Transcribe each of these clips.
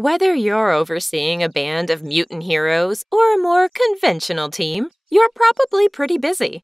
Whether you're overseeing a band of mutant heroes or a more conventional team, you're probably pretty busy.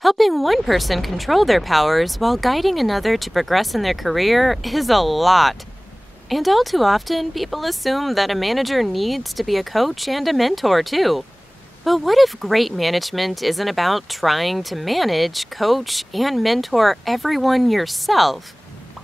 Helping one person control their powers while guiding another to progress in their career is a lot. And all too often, people assume that a manager needs to be a coach and a mentor too. But what if great management isn't about trying to manage, coach, and mentor everyone yourself?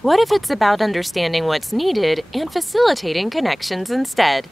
What if it's about understanding what's needed and facilitating connections instead?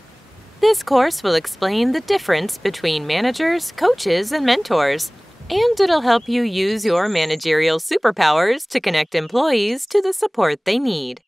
This course will explain the difference between managers, coaches, and mentors, and it'll help you use your managerial superpowers to connect employees to the support they need.